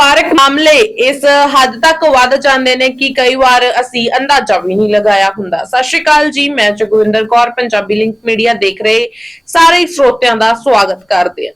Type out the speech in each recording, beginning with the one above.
ਪਰਿਵਾਰਕ ਮਾਮਲੇ ਇਸ ਹੱਦ ਤੱਕ ਵੱਧ ਜਾਂਦੇ ਨੇ ਕਿ ਕਈ ਵਾਰ ਅਸੀਂ ਅੰਦਾਜ਼ਾ ਵੀ ਨਹੀਂ ਲਗਾਇਆ ਹੁੰਦਾ। ਸਤਿ ਸ਼੍ਰੀ ਅਕਾਲ ਜੀ, ਮੈਂ ਜਗਵਿੰਦਰ ਕੌਰ, ਪੰਜਾਬੀ ਲਿੰਕ ਮੀਡੀਆ ਦੇਖ ਰਹੇ ਸਾਰੇ ਸਰੋਤਿਆਂ ਦਾ ਸਵਾਗਤ ਕਰਦੇ ਹਾਂ।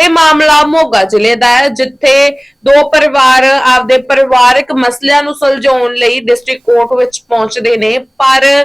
ਇਹ ਮਾਮਲਾ ਮੋਗਾ ਜ਼ਿਲ੍ਹੇ ਦਾ ਹੈ, ਜਿੱਥੇ ਦੋ ਪਰਿਵਾਰ ਆਪਦੇ ਪਰਿਵਾਰਕ ਮਸਲਿਆਂ ਨੂੰ ਸੁਲਝਾਉਣ ਲਈ ਡਿਸਟ੍ਰਿਕਟ ਕੋਰਟ ਵਿੱਚ ਪਹੁੰਚਦੇ ਨੇ, ਪਰ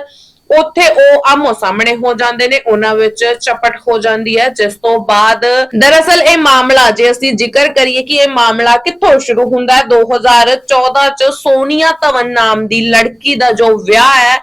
ਉੱਥੇ ਉਹ ਆਮੋ ਸਾਹਮਣੇ ਹੋ ਜਾਂਦੇ ਨੇ, ਉਹਨਾਂ ਵਿੱਚ ਚਪਟ ਹੋ ਜਾਂਦੀ ਹੈ। ਜਿਸ ਤੋਂ ਬਾਅਦ ਦਰਅਸਲ ਇਹ ਮਾਮਲਾ, ਜੇ ਅਸੀਂ ਜ਼ਿਕਰ ਕਰੀਏ ਕਿ ਇਹ ਮਾਮਲਾ ਕਿੱਥੋਂ ਸ਼ੁਰੂ ਹੁੰਦਾ ਹੈ 2014 ਚ ਸੋਨੀਆ ਧਵਨ ਨਾਮ ਦੀ ਲੜਕੀ ਦਾ ਜੋ ਵਿਆਹ ਹੈ,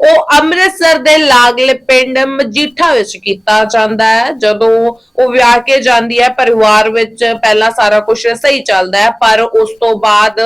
ਉਹ ਅੰਮ੍ਰਿਤਸਰ ਦੇ ਲਾਗਲੇ ਪਿੰਡ ਮਜੀਠਾ ਵਿੱਚ ਕੀਤਾ ਜਾਂਦਾ ਹੈ। ਜਦੋਂ ਉਹ ਵਿਆਹ ਕੇ ਜਾਂਦੀ ਹੈ, ਪਰਿਵਾਰ ਵਿੱਚ ਪਹਿਲਾਂ ਸਾਰਾ ਕੁਝ ਸਹੀ ਚੱਲਦਾ ਹੈ, ਪਰ ਉਸ ਤੋਂ ਬਾਅਦ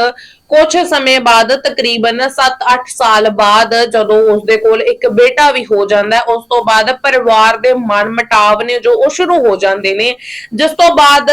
ਕੁਝ ਸਮੇਂ ਬਾਅਦ, ਤਕਰੀਬਨ 7-8 ਸਾਲ ਬਾਅਦ ਜਦੋਂ ਉਸ ਕੋਲ ਇੱਕ ਬੇਟਾ ਵੀ ਹੋ ਜਾਂਦਾ ਹੈ, ਉਸ ਤੋਂ ਬਾਅਦ ਪਰਿਵਾਰ ਦੇ ਮਨ ਨੇ ਜੋ ਉਹ ਸ਼ੁਰੂ ਹੋ ਜਾਂਦੇ ਨੇ। ਜਿਸ ਤੋਂ ਬਾਅਦ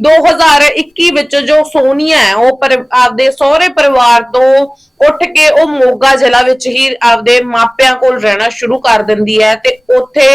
2021 ਵਿੱਚ ਜੋ ਸੋਨੀਆ ਹੈ, ਉਹ ਪਰ- ਆਪਦੇ ਸਹੁਰੇ ਪਰਿਵਾਰ ਤੋਂ ਉੱਠ ਕੇ ਉਹ ਮੋਗਾ ਜ਼ਿਲ੍ਹਾ ਵਿੱਚ ਹੀ ਆਪਦੇ ਮਾਪਿਆਂ ਕੋਲ ਰਹਿਣਾ ਸ਼ੁਰੂ ਕਰ ਦਿੰਦੀ ਹੈ ਤੇ ਉੱਥੇ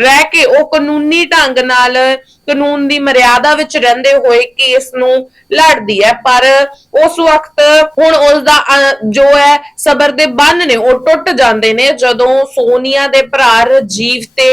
ਰਹਿ ਕੇ ਉਹ ਕਾਨੂੰਨੀ ਢੰਗ ਨਾਲ ਕਾਨੂੰਨ ਦੀ ਮਰਿਆਦਾ ਵਿੱਚ ਰਹਿੰਦੇ ਹੋਏ ਕੇਸ ਨੂੰ ਲੜਦੀ ਹੈ। ਪਰ ਉਸ ਵਕਤ ਹੁਣ ਉਸ ਦਾ ਜੋ ਹੈ, ਸਬਰ ਦੇ ਬੰਨ ਨੇ, ਉਹ ਟੁੱਟ ਜਾਂਦੇ ਨੇ। ਜਦੋਂ ਸੋਨੀਆ ਦੇ ਭਰਾ ਰਜੀਵ ਤੇ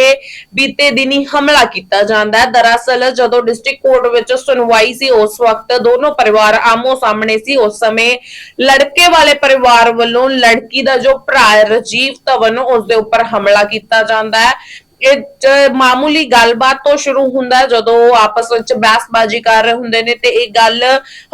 ਬੀਤੇ ਦਿਨੀ ਹਮਲਾ ਕੀਤਾ ਜਾਂਦਾ ਹੈ। ਦਰਅਸਲ ਜਦੋਂ ਡਿਸਟ੍ਰਿਕਟ ਕੋਰਟ ਵਿੱਚ ਸੁਣਵਾਈ ਸੀ, ਉਸ ਵਕਤ ਦੋਨੋਂ ਪਰਿਵਾਰ ਆਮੋ ਸਾਹਮਣੇ ਸੀ। ਉਸ ਸਮੇਂ ਲੜਕੇ ਵਾਲੇ ਪਰਿਵਾਰ ਵੱਲੋਂ ਲੜਕੀ ਦਾ ਜੋ ਭਰਾ ਹੈ, ਰਜੀਵ ਧਵਨ, ਉਸ ਦੇ ਉੱਪਰ ਹਮਲਾ ਕੀਤਾ ਜਾਂਦਾ ਹੈ। ਇਹ ਮਾਮੂਲੀ ਗੱਲਬਾਤ ਤੋਂ ਸ਼ੁਰੂ ਹੁੰਦਾ ਜਦੋਂ ਆਪਸ ਵਿੱਚ ਬਹਿਸਬਾਜ਼ੀ ਕਰ ਰਹੇ ਹੁੰਦੇ ਨੇ ਤੇ ਇਹ ਗੱਲ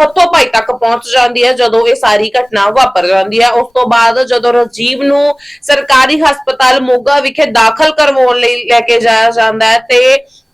ਹੱਥੋਂ ਪਾਈ ਤੱਕ ਪਹੁੰਚ ਜਾਂਦੀ ਹੈ, ਜਦੋਂ ਇਹ ਸਾਰੀ ਘਟਨਾ ਵਾਪਰ ਜਾਂਦੀ ਹੈ। ਉਸ ਤੋਂ ਬਾਅਦ ਜਦੋਂ ਰਜੀਵ ਨੂੰ ਸਰਕਾਰੀ ਹਸਪਤਾਲ ਮੋਗਾ ਵਿਖੇ ਦਾਖਲ ਕਰਵਾਉਣ ਲਈ ਲੈ ਕੇ ਜਾਇਆ ਜਾਂਦਾ ਹੈ ਤੇ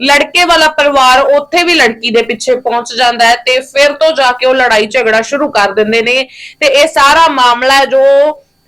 ਲੜਕੇ ਵਾਲਾ ਪਰਿਵਾਰ ਉੱਥੇ ਵੀ ਲੜਕੀ ਦੇ ਪਿੱਛੇ ਪਹੁੰਚ ਜਾਂਦਾ ਹੈ ਤੇ ਫਿਰ ਤੋਂ ਜਾ ਕੇ ਉਹ ਲੜਾਈ ਝਗੜਾ ਸ਼ੁਰੂ ਕਰ ਦਿੰਦੇ ਨੇ ਤੇ ਇਹ ਸਾਰਾ ਮਾਮਲਾ ਜੋ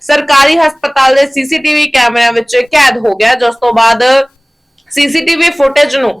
ਸਰਕਾਰੀ ਹਸਪਤਾਲ ਦੇ ਸੀਸੀਟੀਵੀ ਕੈਮਰਿਆਂ ਵਿੱਚ ਕੈਦ ਹੋ ਗਿਆ ਜਿਸ ਤੋਂ ਬਾਅਦ ਸੀਸੀਟੀਵੀ ਫੁਟੇਜ ਨੂੰ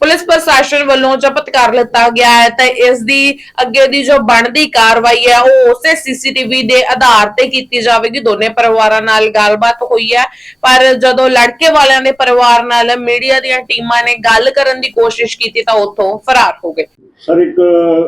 ਪੁਲਿਸ ਪ੍ਰਸ਼ਾਸਨ ਵੱਲੋਂ ਜ਼ਬਤ ਕਰ ਲਿੱਤਾ ਗਿਆ ਹੈ ਤੇ ਇਸ ਦੀ ਅੱਗੇ ਦੀ ਜੋ ਬਣਦੀ ਕਾਰਵਾਈ ਹੈ, ਉਹ ਉਸੇ ਸੀਸੀਟੀਵੀ ਦੇ ਆਧਾਰ ਤੇ ਕੀਤੀ ਜਾਵੇਗੀ। ਦੋਨੇ ਪਰਿਵਾਰਾਂ ਨਾਲ ਗੱਲਬਾਤ ਹੋਈ ਹੈ, ਪਰ ਜਦੋਂ ਲੜਕੇ ਵਾਲਿਆਂ ਦੇ ਪਰਿਵਾਰ ਨਾਲ ਮੀਡੀਆ ਦੀਆਂ ਟੀਮਾਂ ਨੇ ਗੱਲ ਕਰਨ ਦੀ ਕੋਸ਼ਿਸ਼ ਕੀਤੀ ਤਾਂ ਉੱਥੋਂ ਫਰਾਰ ਹੋ ਗਏ। ਸਰ, ਇੱਕ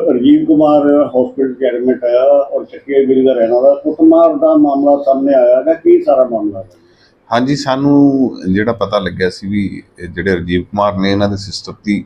ਰਜੀਵ ਕੁਮਾਰ ਹਸਪੀਟਲ ਚ ਐਡਮਿਟ ਆਇਆ ਔਰ ਚੱਕੇ ਗਿਰੀ ਦਾ ਰਹਿਣ ਵਾਲਾ, ਕੁੱਟਮਾਰ ਦਾ ਮਾਮਲਾ ਸਾਹਮਣੇ ਆਇਆ ਹੈਗਾ। ਕੀ ਸਾਰਾ ਮਾਮਲਾ ਹੈ? ਹਾਂਜੀ, ਸਾਨੂੰ ਜਿਹੜਾ ਪਤਾ ਲੱਗਿਆ ਸੀ ਵੀ ਜਿਹੜੇ ਰਜੀਵ ਕੁਮਾਰ ਨੇ ਇਹਨਾਂ ਦੇ ਸਿਸਟਰ ਦੀ,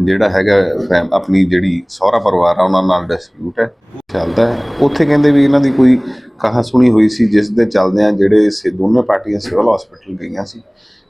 ਜਿਹੜਾ ਹੈਗਾ ਫੈਮ- ਆਪਣੀ ਜਿਹੜੀ ਸਹੁਰਾ ਪਰਿਵਾਰ ਆ, ਉਹਨਾਂ ਨਾਲ ਡਿਸਪਿਊਟ ਹੈ। ਚੱਲਦਾ ਹੈ। ਉੱਥੇ ਕਹਿੰਦੇ ਵੀ ਇਹਨਾਂ ਦੀ ਕੋਈ ਕਹਾ ਸੁਣੀ ਹੋਈ ਸੀ, ਜਿਸ ਦੇ ਚੱਲਦਿਆਂ ਜਿਹੜੇ ਸੇ, ਦੋਨੇ ਪਾਰਟੀਆਂ ਸਿਵਲ ਹਸਪੀਟਲ ਗਈਆਂ ਸੀ।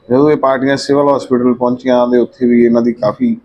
ਜਦੋਂ ਇਹ ਪਾਰਟੀਆਂ ਸਿਵਲ ਹਸਪੀਟਲ ਪਹੁੰਚੀਆਂ, ਤੇ ਉੱਥੇ ਵੀ ਇਹਨਾਂ ਦੀ ਕਾਫੀ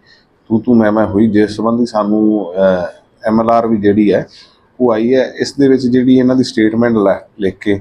ਤੂੰ ਤੂੰ ਮੈਂ ਮੈਂ ਹੋਈ। ਜਿਸ ਸੰਬੰਧੀ ਸਾਨੂੰ ਐਮਐਲਆਰ ਵੀ ਜਿਹੜੀ ਹੈ, ਉਹ ਆਈ ਹੈ। ਇਸ ਦੇ ਵਿੱਚ ਜਿਹੜੀ ਇਹਨਾਂ ਦੀ ਸਟੇਟਮੈਂਟ ਲਿਖ ਕੇ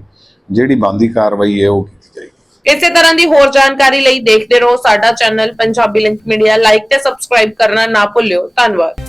ਜਿਹੜੀ ਬੰਦੀ ਕਾਰਵਾਈ ਹੈ ਉਹ ਕੀਤੀ ਜਾਏਗੀ। ਇਸੇ ਤਰ੍ਹਾਂ ਦੀ ਹੋਰ ਜਾਣਕਾਰੀ ਲਈ ਦੇਖਦੇ ਰਹੋ ਸਾਡਾ channel Punjabi link media. Like ਤੇ ਸਬਸਕ੍ਰਾਈਬ ਕਰਨਾ ਨਾ ਭੁੱਲਿਓ। ਧੰਨਵਾਦ।